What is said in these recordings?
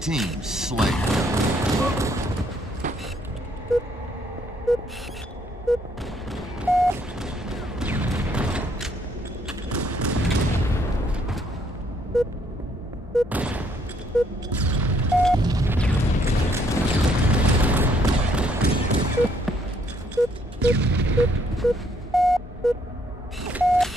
Team Slayer.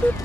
Double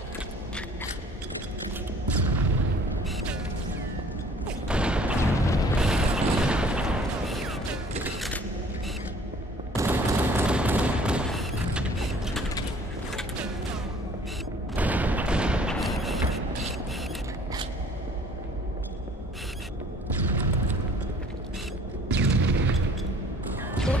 Boop,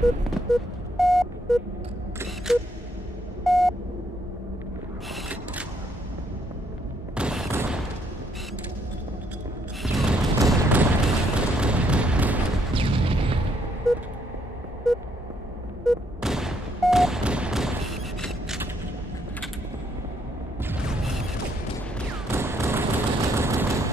boop, boop.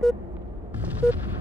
Game over.